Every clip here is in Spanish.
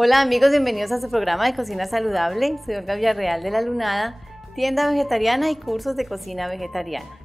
Hola amigos, bienvenidos a su programa de Cocina Saludable. Soy Olga Villarreal de La Lunada, tienda vegetariana y cursos de cocina vegetariana.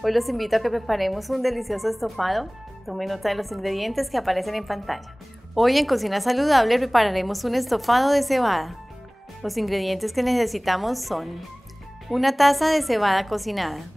Hoy los invito a que preparemos un delicioso estofado. Tome nota de los ingredientes que aparecen en pantalla. Hoy en Cocina Saludable prepararemos un estofado de cebada. Los ingredientes que necesitamos son una taza de cebada cocinada,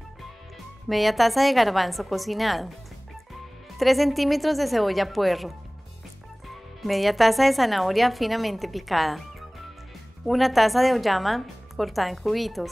media taza de garbanzo cocinado, 3 centímetros de cebolla puerro, media taza de zanahoria finamente picada, una taza de oyama cortada en cubitos,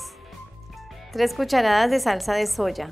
3 cucharadas de salsa de soya,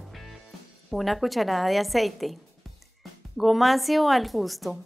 una cucharada de aceite, gomacio al gusto.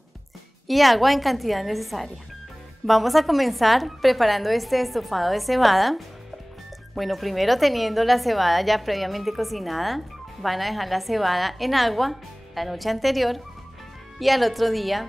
Y agua en cantidad necesaria. Vamos a comenzar preparando este estofado de cebada. Bueno, primero teniendo la cebada ya previamente cocinada, van a dejar la cebada en agua la noche anterior y al otro día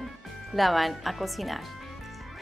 la van a cocinar.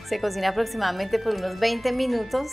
Se cocina aproximadamente por unos 20 minutos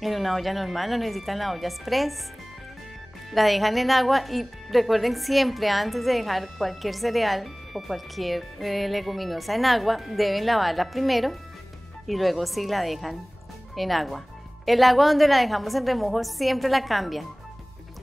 en una olla normal, no necesitan la olla express. La dejan en agua y recuerden siempre antes de dejar cualquier cereal o cualquier eh, leguminosa en agua, deben lavarla primero y luego sí la dejan en agua. El agua donde la dejamos en remojo siempre la cambian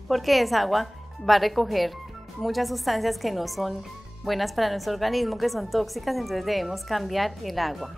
porque esa agua va a recoger muchas sustancias que no son buenas para nuestro organismo, que son tóxicas, entonces debemos cambiar el agua.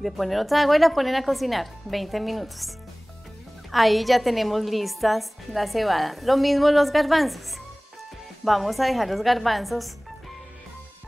Le ponen otra agua y la ponen a cocinar 20 minutos. Ahí ya tenemos listas la cebada. Lo mismo los garbanzos. Vamos a dejar los garbanzos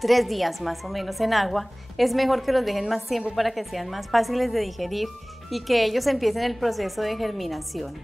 tres días más o menos en agua es mejor que los dejen más tiempo para que sean más fáciles de digerir y que ellos empiecen el proceso de germinación.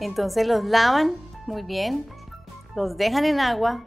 Entonces los lavan muy bien, los dejan en agua,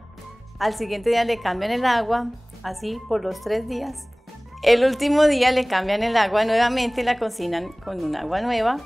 al siguiente día le cambian el agua, así por los tres días. El último día le cambian el agua nuevamente y la cocinan con un agua nueva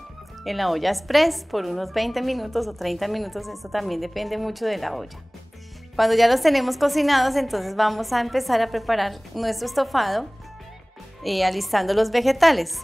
en la olla express por unos 20 minutos o 30 minutos, esto también depende mucho de la olla. Cuando ya los tenemos cocinados, entonces vamos a empezar a preparar nuestro estofado eh, alistando los vegetales.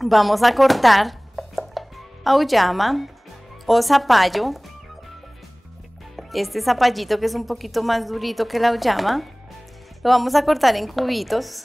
Vamos a cortar auyama o zapallo. Este zapallito que es un poquito más durito que la auyama. Lo vamos a cortar en cubitos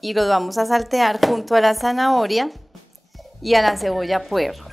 y los vamos a saltear junto a la zanahoria y a la cebolla puerro.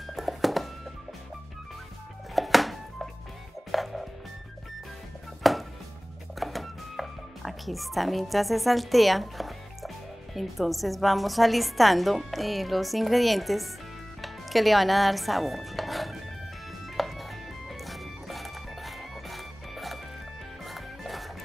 aquí está mientras se saltea entonces vamos alistando eh, los ingredientes que le van a dar sabor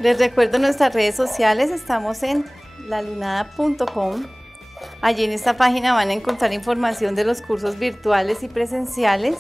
les recuerdo nuestras redes sociales estamos en lalunada.com allí en esta página van a encontrar información de los cursos virtuales y presenciales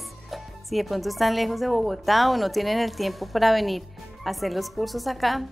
si de pronto están lejos de Bogotá o no tienen el tiempo para venir a hacer los cursos acá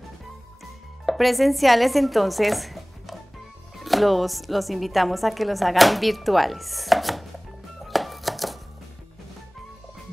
presenciales, entonces los, los invitamos a que los hagan virtuales.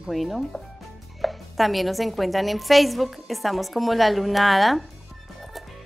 Bueno, también nos encuentran en Facebook, estamos como La Lunada,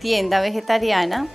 tienda vegetariana.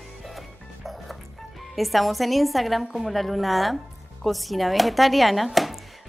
Estamos en Instagram como La Lunada, cocina vegetariana.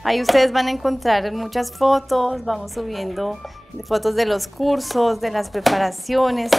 Ahí ustedes van a encontrar muchas fotos, vamos subiendo fotos de los cursos, de las preparaciones,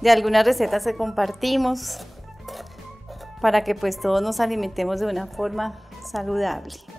de algunas recetas que compartimos para que pues todos nos alimentemos de una forma saludable.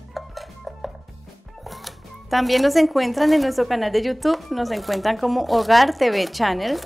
También nos encuentran en nuestro canal de YouTube, nos encuentran como Hogar TV Channel.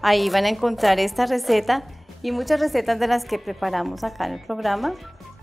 Ahí van a encontrar esta receta y muchas recetas de las que preparamos acá en el programa,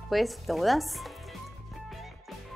pues todas.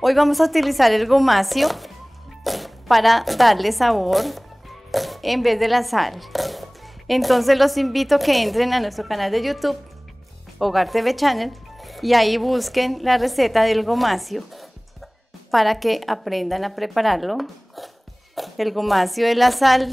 Hoy vamos a utilizar el gomacio para darle sabor en vez de la sal. Entonces los invito a que entren a nuestro canal de YouTube, Hogar TV Channel, y ahí busquen la receta del gomacio para que aprendan a prepararlo. El gomacio es la sal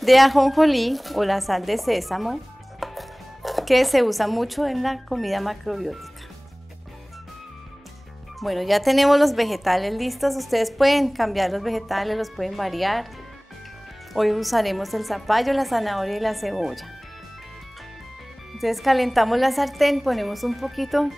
de ajonjolí o la sal de sésamo que se usa mucho en la comida macrobiótica. Bueno, ya tenemos los vegetales listos. Ustedes pueden cambiar los vegetales, los pueden variar. Hoy usaremos el zapallo, la zanahoria y la cebolla. Entonces calentamos la sartén, ponemos un poquito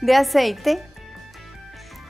de aceite.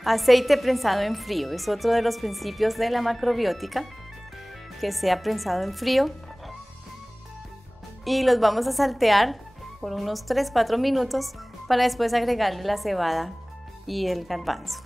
Aceite prensado en frío, es otro de los principios de la macrobiótica, que sea prensado en frío. Y los vamos a saltear por unos 3-4 minutos para después agregarle la cebada y el garbanzo.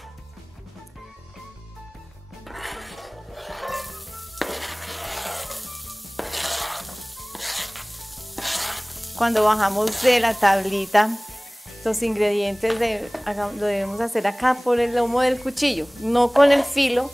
Cuando bajamos de la tablita, los ingredientes lo debemos hacer acá por el lomo del cuchillo, no con el filo,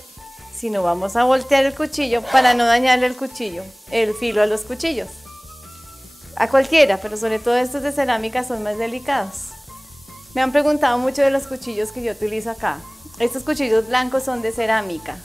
sino vamos a voltear el cuchillo para no dañarle el cuchillo, el filo a los cuchillos. A cualquiera, pero sobre todo estos de cerámica son más delicados. Me han preguntado mucho de los cuchillos que yo utilizo acá. Estos cuchillos blancos son de cerámica.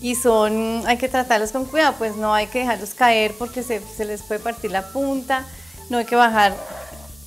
Y son, hay que tratarlos con cuidado, pues no hay que dejarlos caer porque se, les puede partir la punta. No hay que bajar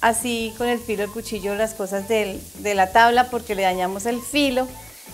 así con el filo del cuchillo las cosas de la tabla porque le dañamos el filo.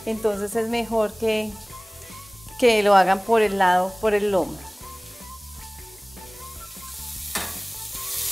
Entonces es mejor que, que lo hagan por el lado, por el lomo.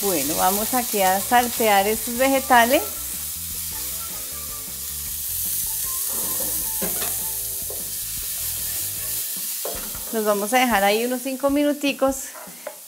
Bueno, vamos aquí a saltear estos vegetales. Los vamos a dejar ahí unos 5 minuticos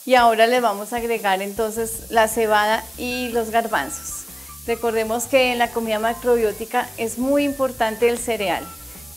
y ahora le vamos a agregar entonces la cebada y los garbanzos. Recordemos que en la comida macrobiótica es muy importante el cereal,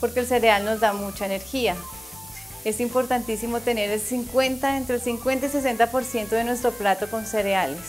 porque el cereal nos da mucha energía. Es importantísimo tener el 50, entre el 50 y 60% de nuestro plato con cereales.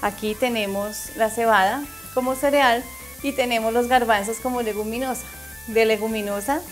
Aquí tenemos la cebada como cereal y tenemos los garbanzos como leguminosa. De leguminosa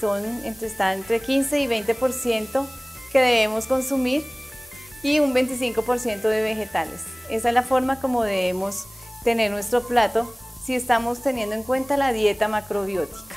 son entre, está entre 15 y 20% que debemos consumir y un 25% de vegetales. Esa es la forma como debemos tener nuestro plato si estamos teniendo en cuenta la dieta macrobiótica.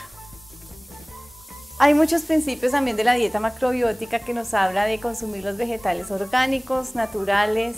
Hay muchos principios también de la dieta macrobiótica que nos habla de consumir los vegetales orgánicos, naturales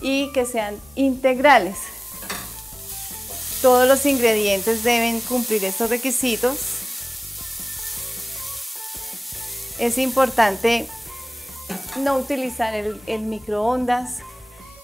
y que sean integrales. Todos los ingredientes deben cumplir estos requisitos. Es importante no utilizar el, microondas.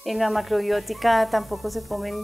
En la macrobiótica tampoco se comen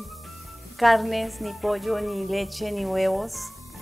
carnes, ni pollo, ni leche, ni huevos.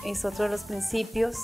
Es otro de los principios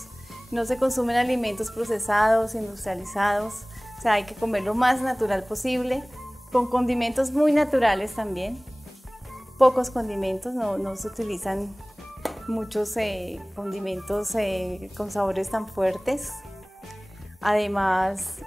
no se consumen alimentos procesados, industrializados, o sea, hay que comer lo más natural posible, con condimentos muy naturales también, pocos condimentos, no, se utilizan muchos eh, condimentos eh, con sabores tan fuertes. Además,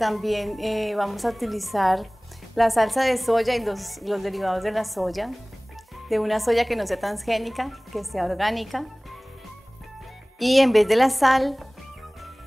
también eh, vamos a utilizar la salsa de soya y los, derivados de la soya, de una soya que no sea transgénica, que sea orgánica, y en vez de la sal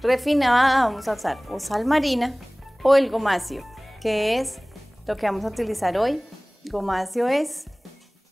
refinada vamos a usar o sal marina o el gomacio, que es lo que vamos a utilizar hoy. Gomacio es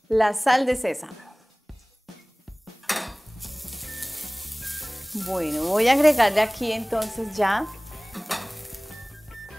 la sal de sésamo. Bueno, voy a agregarle aquí entonces ya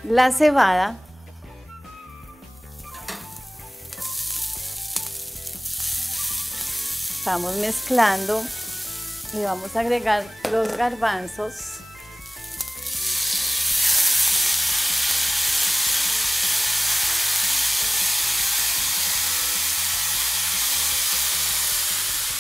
la cebada. Estamos mezclando le vamos a agregar los garbanzos.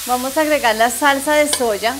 Vamos a agregar la salsa de soya.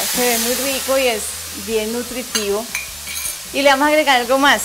Se ve muy rico y es bien nutritivo. Y le vamos a agregar algo más.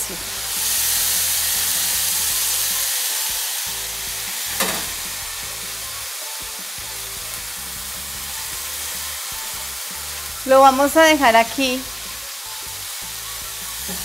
Lo vamos a dejar aquí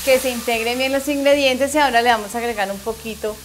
que se integren bien los ingredientes y ahora le vamos a agregar un poquito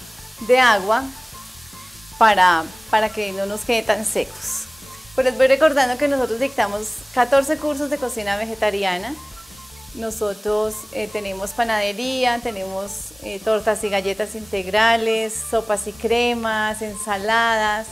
de agua para, para que no nos quede tan secos. Pues les voy recordando que nosotros dictamos 14 cursos de cocina vegetariana. Nosotros eh, tenemos panadería, tenemos eh, tortas y galletas integrales, sopas y cremas, ensaladas.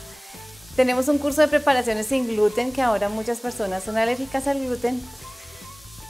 Tenemos un curso de preparaciones sin gluten, que ahora muchas personas son alérgicas al gluten.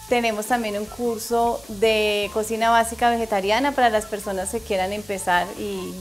Tenemos también un curso de cocina básica vegetariana para las personas que quieran empezar y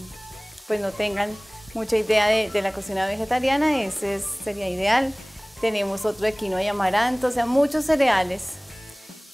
pues no tengan mucha idea de, la cocina vegetariana, ese sería ideal. Tenemos otro de quinoa y amaranto, o sea, muchos cereales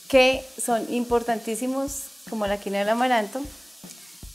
que son importantísimos, como la quinoa y el amaranto,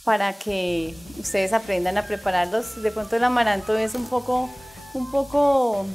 para que ustedes aprendan a prepararlos. De pronto el amaranto es un poco un poco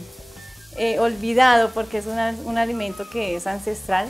eh, olvidado porque es un alimento que es ancestral,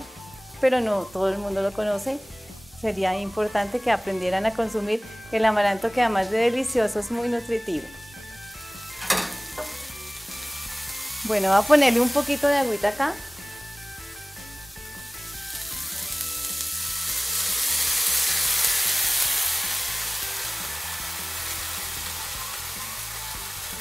pero no todo el mundo lo conoce. Sería importante que aprendieran a consumir el amaranto que además de delicioso es muy nutritivo. Bueno, voy a ponerle un poquito de agüita acá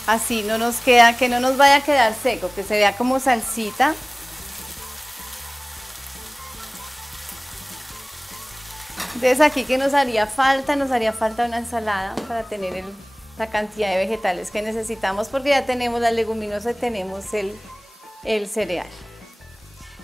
Así no nos queda, que no nos vaya a quedar seco, que se vea como salsita. Entonces aquí que nos haría falta, nos haría falta una ensalada para tener la cantidad de vegetales que necesitamos porque ya tenemos la leguminosa y tenemos el, cereal.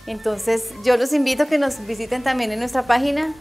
Entonces yo los invito a que nos visiten también en nuestra página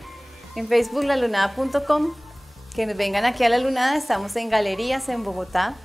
en Facebook lalunada.com, que nos vengan aquí a La Lunada, estamos en Galerías en Bogotá,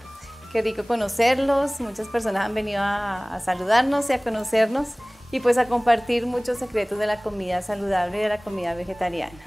Qué rico conocerlos, muchas personas han venido a, saludarnos y a conocernos y pues a compartir muchos secretos de la comida saludable y de la comida vegetariana.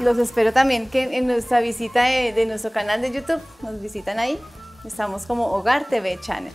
Los espero también que en nuestra visita de, nuestro canal de YouTube, nos visitan ahí, estamos como Hogar TV Channel.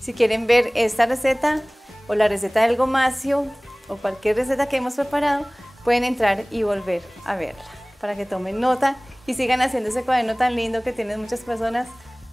Si quieren ver esta receta o la receta del gomacio o cualquier receta que hemos preparado, pueden entrar y volver a verla para que tomen nota y sigan haciendo ese cuaderno tan lindo que tienen muchas personas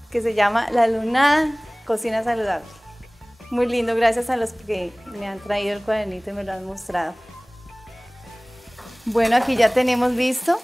que se llama La Lunada Cocina Saludable. Muy lindo, gracias a los que me han traído el cuadernito y me lo han mostrado. Bueno, aquí ya tenemos listo.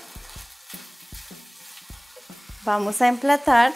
Vamos a emplatar.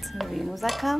Servimos acá.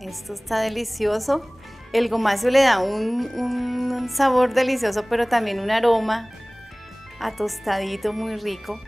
Esto está delicioso. El gomacio le da un, sabor delicioso, pero también un aroma a tostadito muy rico.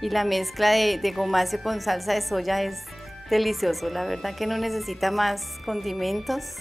Y la mezcla de, gomacio con salsa de soya es delicioso. La verdad que no necesita más condimentos.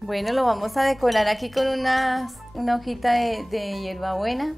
Bueno, lo vamos a decorar aquí con una, hojita de, de hierbabuena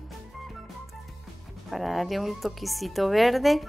para darle un toquecito verde.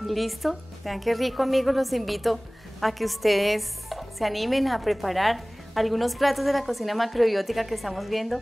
Listo. Vean qué rico amigos, los invito a que ustedes se animen a preparar algunos platos de la cocina macrobiótica que estamos viendo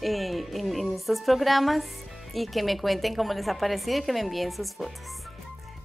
eh, en, en estos programas y que me cuenten cómo les ha parecido y que me envíen sus fotos.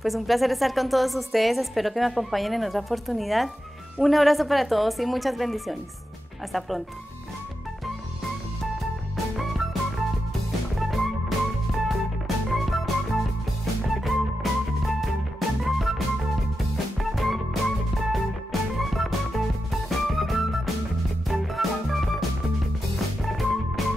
Pues un placer estar con todos ustedes, espero que me acompañen en otra oportunidad. Un abrazo para todos y muchas bendiciones. Hasta pronto.